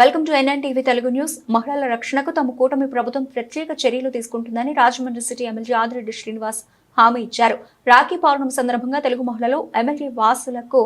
Welcome to NNTV Telugu news. మహిళల రక్షణకు తమ కూటమి ప్రభుత్వం ప్రత్యేక చర్యలు తీసుకుంటుందని రాజమండ్రి సిటీ ఎమ్మెల్యే ఆదిరెడ్డి శ్రీనివాస్ హామీ ఇచ్చారు. రాఖీ పౌర్ణమి సందర్భంగా తెలుగు మహిళలు ఎమ్మెల్యే వాసులకు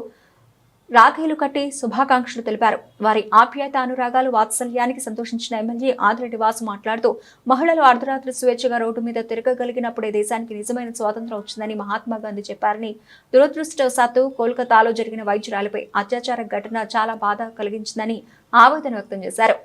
రాఖీలు కట్టి శుభాకాంక్షలు తెలిపారు. వారి ఆప్యాయత అనురాగాలు వాత్సల్యానికి సంతోషించిన ఎమ్మెల్యే ఆదిరెడ్డి వాసు మాట్లాడుతూ మహిళలు అర్ధరాత్రి స్వేచ్ఛగా రోడ్డు మీద తిరగగలిగినప్పుడే దేశానికి నిజమైన స్వాతంత్రం వచ్చిందని మహాత్మా గాంధీ చెప్పారని దురదృష్టవశాత్తు కోల్కతాలో జరిగిన వైద్యురాలిపై అత్యాచార ఘటన చాలా బాధ కలిగించిందని ఆవేదన వ్యక్తం చేశారు.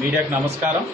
మీడియాకు నమస్కారం.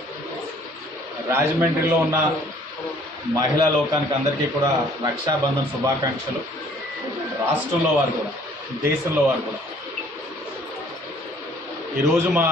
రాజమండ్రిలో ఉన్న మహిళా లోకానికి అందరికీ కూడా రక్షాబంధన్ శుభాకాంక్షలు. రాష్ట్రంలో వారు కూడా దేశంలో వారు కూడా. ఈరోజు మా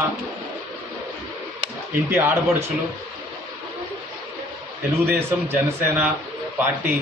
ఇంటి ఆడపడుచులు తెలుగుదేశం జనసేన పార్టీ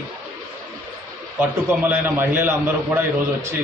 పట్టుకొమ్మలైన మహిళలు అందరూ కూడా ఈరోజు వచ్చి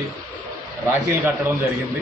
రాఖీలు కట్టడం జరిగింది.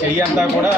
చెయ్యి అంతా కూడా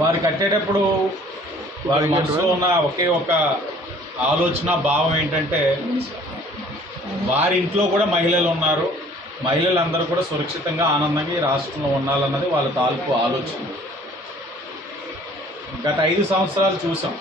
వారు కట్టేటప్పుడు వారి మనసులో ఉన్న ఒకే ఒక ఆలోచన భావం ఏంటంటే వారి ఇంట్లో కూడా మహిళలు ఉన్నారు. మహిళలందరూ కూడా సురక్షితంగా ఆనందంగా ఈ రాష్ట్రంలో ఉండాలన్నది వాళ్ళ తాలూకు ఆలోచన. గత ఐదు సంవత్సరాలు చూసాం.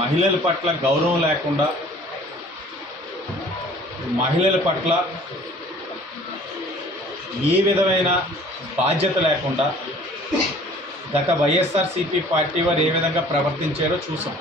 మహిళల పట్ల గౌరవం లేకుండా మహిళల పట్ల ఏ విధమైన బాధ్యత లేకుండా గత వైఎస్ఆర్సీపీ పార్టీ వారు ఏ విధంగా ప్రవర్తించారో చూసాం.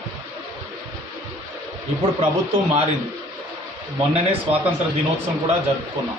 ఇప్పుడు ప్రభుత్వం మారింది. మొన్ననే స్వాతంత్ర దినోత్సవం కూడా జరుపుకున్నాం.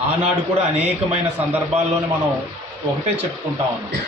ఆనాడు కూడా అనేకమైన సందర్భాల్లోనే మనం ఒకటే చెప్పుకుంటా ఉన్నాం.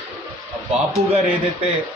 బాపు గారు ఏదైతే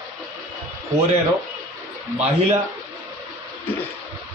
కోరారో మహిళ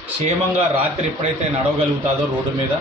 క్షేమంగా రాత్రి ఎప్పుడైతే నడవగలుగుతాదో రోడ్డు మీద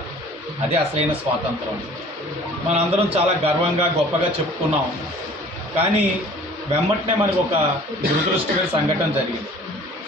అదే అసలైన స్వాతంత్రం. మనందరం చాలా గర్వంగా గొప్పగా చెప్పుకున్నాం. కానీ వెమ్మటనే మనకు ఒక దురదృష్టమైన సంఘటన జరిగింది.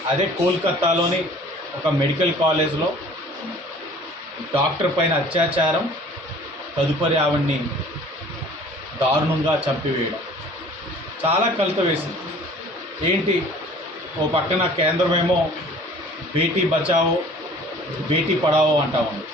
అదే కోల్కత్తాలోని ఒక మెడికల్ కాలేజ్లో డాక్టర్ పైన అత్యాచారం తదుపరి ఆవిడ్ని దారుణంగా చంపివేయడం. చాలా కలుత వేసింది. ఏంటి? ఓ పక్కన కేంద్రమేమో బేటీ బచావో బేటీ పడావో అంటా ఉంది.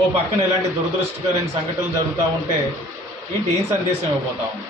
ఓ పక్కన ఇలాంటి దురదృష్టకరమైన సంఘటనలు జరుగుతూ ఉంటే ఏంటి? ఏం సందేశం ఇవ్వబోతా ఉంది?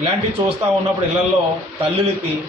ఇలాంటివి చూస్తూ ఉన్నప్పుడు ఇళ్ళలో తల్లులకి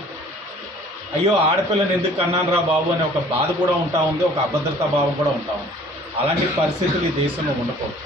అయ్యో ఆడపిల్లని ఎందుకు కన్నాను రా బాబు అనే ఒక బాధ కూడా ఉంటా ఉంది ఒక అభద్రతా భావం కూడా ఉంటా ఉంది. అలాంటి పరిస్థితులు ఈ దేశంలో ఉండకూడదు.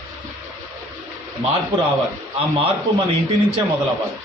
మార్పు రావాలి. ఆ మార్పు మన ఇంటి నుంచే మొదలవ్వాలి.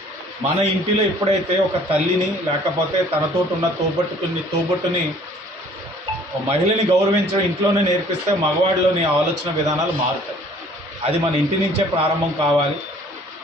మన ఇంటిలో ఎప్పుడైతే ఒక తల్లిని లేకపోతే తనతో ఉన్న తోబట్టుకుని తోబట్టుని మహిళని గౌరవించడం ఇంట్లోనే నేర్పిస్తే మగవాడిలోని ఆలోచన విధానాలు మారుతాయి. అది మన ఇంటి నుంచే ప్రారంభం కావాలి.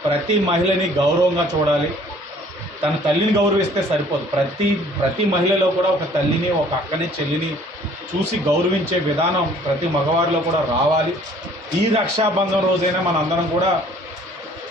ప్రతి మహిళని గౌరవంగా చూడాలి. తన తల్లిని గౌరవిస్తే సరిపోదు. ప్రతి ప్రతి మహిళలో కూడా ఒక తల్లిని ఒక అక్కని చెల్లిని చూసి గౌరవించే విధానం ప్రతి మగవారిలో కూడా రావాలి. ఈ రక్షాబంధం రోజైనా మనందరం కూడా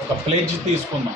ఒక ప్లేజ్ తీసుకుందాం.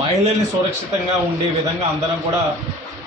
మహిళల్ని సురక్షితంగా ఉండే విధంగా అందరం కూడా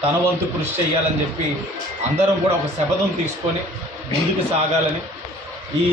తన వంతు కృషి చేయాలని చెప్పి అందరం కూడా ఒక శపథం తీసుకొని ముందుకు సాగాలని. ఈ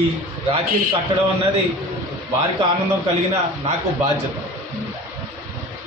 రాఖీలు కట్టడం అన్నది వారికి ఆనందం కలిగిన నాకు బాధ్యత.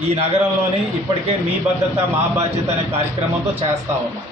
ఈ నగరంలోని ఇప్పటికే మీ భద్రత మా బాధ్యత అనే కార్యక్రమంతో చేస్తా ఉన్నాం.